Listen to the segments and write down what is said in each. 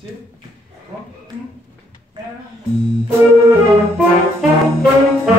til. Kom. Mm. Ja.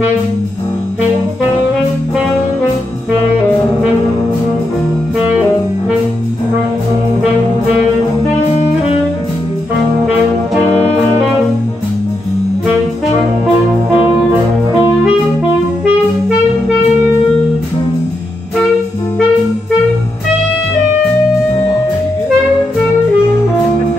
One, and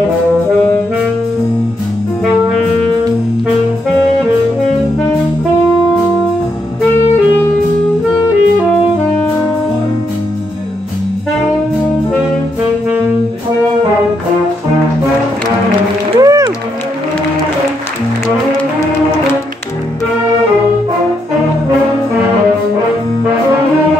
Yeah.